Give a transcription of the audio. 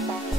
Bye.